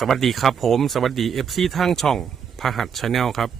สวัสดีครับผมสวัสดีเอฟซีทางช่องพหัสชาแนลครับ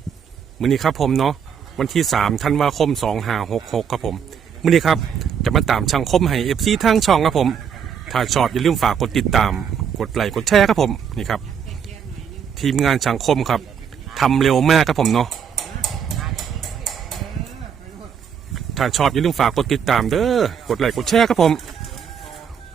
มื้อนี้ครับผมเนาะวันที่3ธันวาคม2566ครับผมมื้อนี้ครับจะมาตามช่างคมให้เอฟซีทางช่องครับผม ถ้าชอบอย่าลืมฝากกดติดตาม กดไลค์กดแชร์ครับผมนี่ครับ ทีมงานช่างคมครับทำเร็วมากครับผมเนาะถ้าชอบอย่าลืมฝากกดติดตามเด้อกดไลค์กดแชร์ครับผม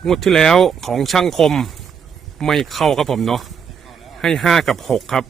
งวดที่แล้วของช่างคม ไม่เข้าครับผมเนาะให้ห้ากับหกครับ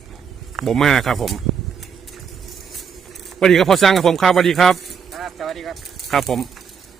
โบมาครับผมสวัสดีครับพ่อสร้างครับผมครับสวัสดีครับ ครับสวัสดีครับครับผม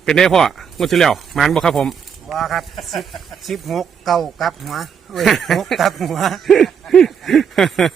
เป็นได้พ่องวดที่แล้วมานบ่ครับผมว่าครับสิบสิบหกเก้ากับหัวเอ้ยหกกับหัว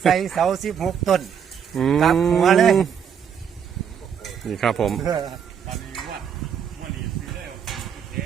ใส่เสาสิบหกต้น อืมกลับหัวเลย นี่ครับผม เออ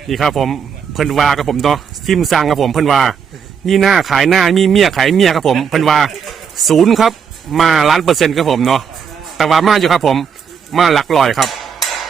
นี่ครับผมเพิ่นวาครับผมเนาะซิมซังครับผมเพิ่นวา มีหน้าขายหน้ามีเมียขายเมียครับผมเพิ่นวาศูนย์ครับ มาล้านเปอร์เซ็นต์ครับผมเนาะแต่ว่ามาอยู่ครับผม มาหลักลอยครับ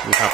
นี่ครับ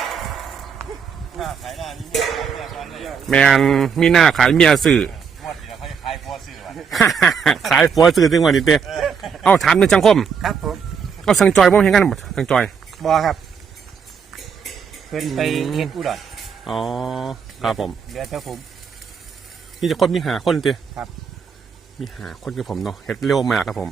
แมนมีหน้าขายเมียสื่อขายผัวสื่อจริงวันนี้เต้เอาถามเป็นจังคมครับผมเอาสังจอยบ่เห็นกันหมดสังจอยบอครับเพิ่นไปเฮ็ดอุดรอ๋อครับผมเหลือแต่ผม นี่จะคนมีหาคนเต้ครับ มีหาคนกับผมเนาะเฮ็ดเร็วมากครับผม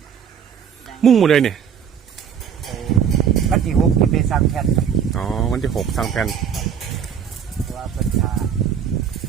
มุ่งหมดเลยเนี่ยเอ่อวันที่หกที่ไปสั่งแผ่นครับอ๋อวันที่หกสั่งแผ่นเพราะว่าเพิ่นหา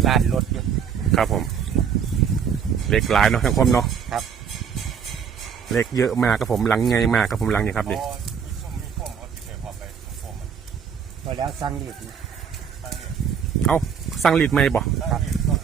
ลานรถอยู่ครับผมเล็กหลายเนาะทั้งคมเนาะครับเล็กเยอะมากครับผมหลังใหญ่มากครับผมหลังเนี่ยครับนี่พอแล้วสั่งรีบเอาสั่งลีดไหมบ่เอ่อ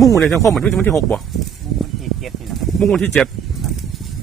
มุ่งหมดเลยทั้งคมเหมือนวันที่หกบ่มุ่งวันที่เจ็ดนี่นะครับมุ่งวันที่เจ็ด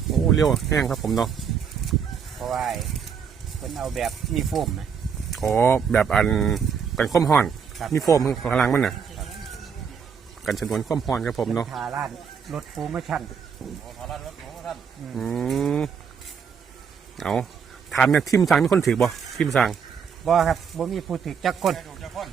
โอ้เร็วแห้งครับผมเนาะเพราะว่าเพิ่นเอาแบบมีโฟมนะขอแบบอันกันข้มห่อนครับมีโฟมข้างล่างมันน่ะกันชนวนข้มห่อนครับผมเนาะทาร้านรถโปรโมชั่นอืมเอาถามเนี่ยทิมสังมีคนถือบ่ทิมสังบ่ครับบ่มีผู้ถือจักคนถูกจะพ่น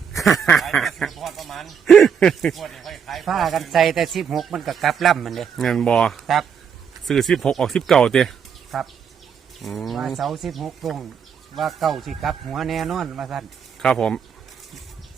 ขายไปสิบพอดประมาณงวดนี้ค่อยขายผ้ากันใส่แต่สิบหกมันก็กลับล่ำมันเลยเงินบอครับ ซื้อสิบหกออกสิบเก่าเตะครับอืว่ามเสาสิบหกตรง ว่าเก่าสิกลับ หัวแน่นอนว่าสั่นครับผม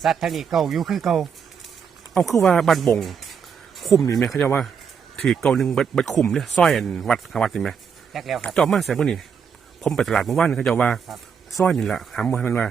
สัตว์ทะเลเก่าอยู่คือเก่าเอาคือว่าบ้านบงคุมนี่ไหมเขาจะว่า ถือเก่าหนึ่งเบิดเบิดคุมเนี่ยสร้อยอันวัดวัดนี่ไหมจักแล้วครับจอบมาใส่พวกนี้ผมไปตลาดเมื่อวานเขาจะว่าครับ สร้อยนี่แหละถามว่ามันว่า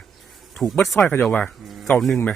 ถูกเบิดสร้อยเขาจะว่าอืม เก่าหนึ่งไหม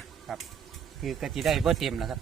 คือกะจิได้บ่เต็มแล้วครับ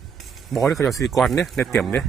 บอกว่าเขาจะเอาซีกรเนี่ยในเต็มเนี่ย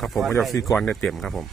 ครับผมเขาจะเอาซีกรในเต็มครับผม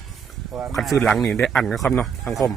เพราะว่าคันซื้อหลังนี่ได้อันนะครับเนาะทางคม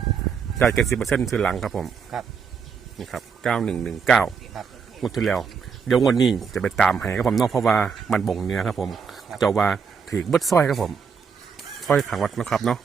จ่ายเจ็ดสิบเปอร์เซ็นต์ซื้อหลังครับผมครับนี่ครับเก้าหนึ่งหนึ่งเก้า ครับ งวดที่แล้วเดี๋ยวงวดนี้จะไปตามให้ครับผมเนอกเพราะว่ามันบ่งเนื้อครับผมครับ เจ้าว่าถือเบิดสร้อยครับผมสร้อยขังวัดนะครับเนาะ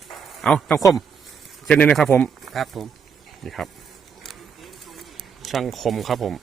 เอาทางคมเช่นนี้นะครับผมครับผม นี่ครับ ช่างคมครับผม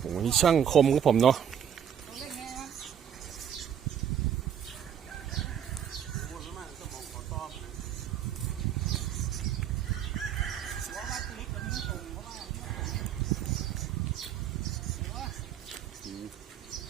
โอ้ยช่างคมครับผมเนาะ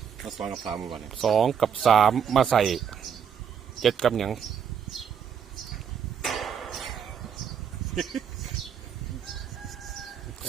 มาสองกับสามมาบ้านสองกับสามมาใส่เจ็ดกับหยัง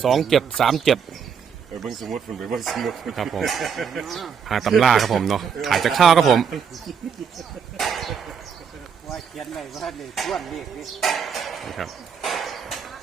สองเจ็ดสามเจ็ดไปเบิ่งสมุดผมไปเบิ่งสมุดครับผมหาตำราครับผมเนาะขายจากข้าวครับผมว่าเขียนไว้ว่าเลยทวนเลขนี่นี่ครับ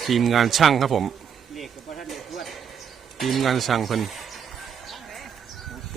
ทีมงานช่างครับผม เลขก็บ่ทันได้ทวนทีมงานช่างเพิ่นโอเค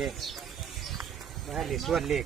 บ่ทันได้ทวนเลข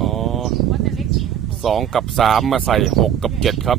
อ๋อ สองกับสามมาใส่หกกับเจ็ดครับ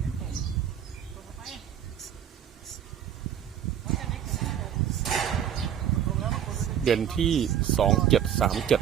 เด่นที่สองเจ็ดสามเจ็ด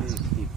เลขติด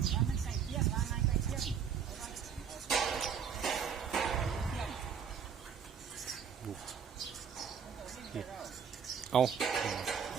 เอา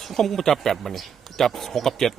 ช่างคมก็จับแปดมาเนี่ยจับหกกับเจ็ด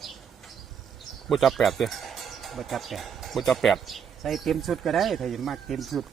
บ่จับแปดเด้ บ่จับแปดบ่จับแปดใส่เต็มสุดก็ได้ถ้าอยากมากเต็มสุด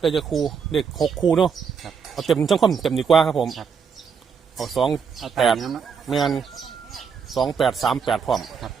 ได้จะคูเด็กหกคูเนาะครับ เอาเต็มช่างค่อมเต็มดีกว่าครับผมครับเอาสองเอาแปตามดน้ำเนาะแม่นสองแปดสามแปดพร้อมครับ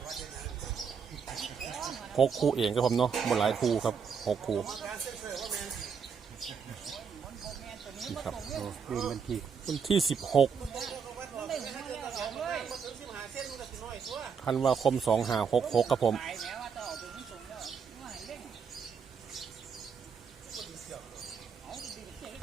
หกคูเองครับผมเนาะบนหลายคูครับหกคูนี่ครับโอ้เดือนวันที่วันที่สิบหกธันวาคมสองห้าหกหกครับผม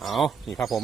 เอานี่ครับผม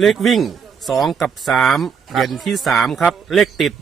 เลขวิ่งสองกับสามเด่นที่สามครับ เลขติด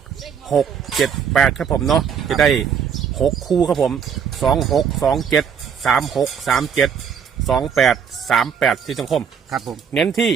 หกเจ็ดแปดครับผมเนาะจะได้หกคู่ครับผมสองหกสองเจ็ดสามหกสามเจ็ดสองแปดสามแปดที่จังคม ครับผมเน้นที่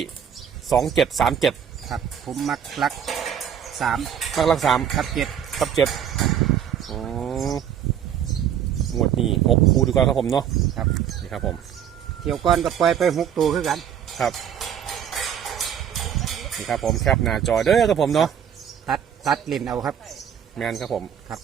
สองเจ็ดสามเจ็ดครับ ผมมักลักสามมากลักสามครับเจ็ดกับเจ็ดอ๋อหมวดนี้หกคู่ดีกว่าครับผมเนาะครับนี่ครับผม เที่ยวก้อนก็ปล่อยไปหกตัวคือกัน ครับนี่ครับผมแคปหน้าจอเด้อครับผมเนาะตัดตัดเล่นเอาครับ แมนครับผมครับ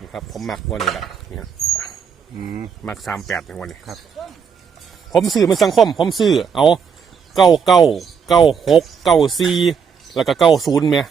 นี่ครับผมมักวันนี้แหละนี่ครับอืมมักสามแปดในวันนี้ครับ ผมซื้อมันสังคม ผมซื้อเอาเก้าเก้าเก้าหกเก้าสี่แล้วก็เก้าศูนย์เมีย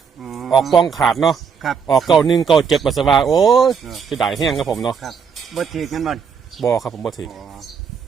ออกป้องขาดเนาะครับออกเก้าหนึ่งเก้าเจ็ดปัสสาวะโอ้ยเออจะได้แห้งครับผมเนาะครับบ่ถือกันบ่นบอครับผมบอถืออ๋อ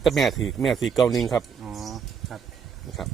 แต่แม่ถือแม่ถือเก้าหนึ่งครับอ๋อครับนี่ครับ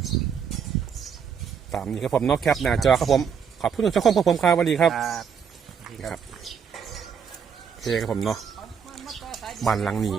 ตามนี้ครับผมเนอกแคปหน้าจอครับผม ขอบคุณทุกช่องของผมครับสวัสดีครับครับดีครับ โอเคครับผมเนาะบ้านหลังนี้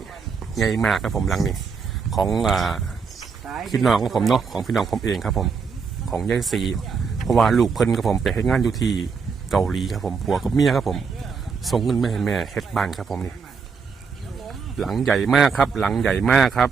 ใหญ่มากครับผมหลังนี้ ของอ่าพี่น้องของผมเนาะของพี่น้องผมเองครับผม ของยายสีเพราะว่าลูกเพิ่นครับผมไปให้งานอยู่ที่เกาหลีครับผมผัวกับเมียครับผมส่งเงินมาให้แม่เฮ็ดบ้านครับผมนี่ หลังใหญ่มากครับ หลังใหญ่มากครับ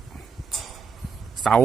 เสา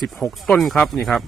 สิบหกต้นครับนี่ครับ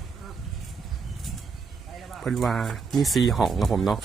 เพิ่นว่ามีสีห้องครับผมเนาะ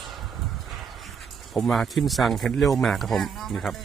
ผมว่าทีมสร้างเฮ็ดเร็วมากครับผมนี่ครับ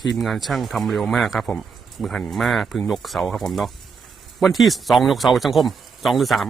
ทีมงานช่างทำเร็วมากครับ ผมมือหันมาเพึ่งยกเสาครับผมเนาะวันที่สองยกเสาสังคมสองหรือสาม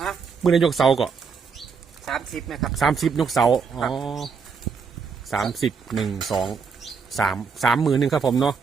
ฮะเมื่อนายกเสาก็สามสิบนะครับสามสิบยกเสาอ๋ครัอบสามสิบหนึ่งสอง สามสามมือหนึ่งครับผมเนาะ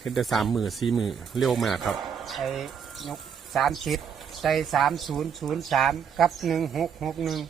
เห็นแต่สามมือสี่มือเร็วมากครับไอ้ยกสามสิบใส่สามศูนย์ศูนย์สามกับหนึ่งหกหกหนึ่ง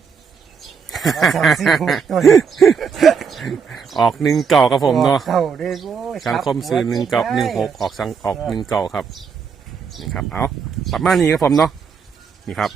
สามสิบหกตัวออกหนึ่งเก่าครับผมเนาะเข้าได้โว้ยสังคมซื้อหนึ่งเก่าหนึ่งหกออกสังออกหนึ่งเก่าครับนี่ครับเอาประมาณนี้ครับผมเนาะนี่ครับ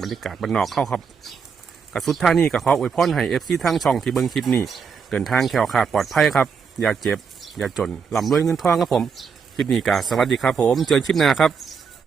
บรรยากาศบรรนอกเข้าครับ กับสุดท่านี่กับขออวยพรให้เอฟซีทางช่องที่เบิ้งคลิปนี้ เดินทางแขวขาดปลอดภัยครับ อย่าเจ็บ อย่าจนลำรวยเงินทองครับผม คลิปนี้ก็สวัสดีครับผม เจอกันคลิปหน้าครับ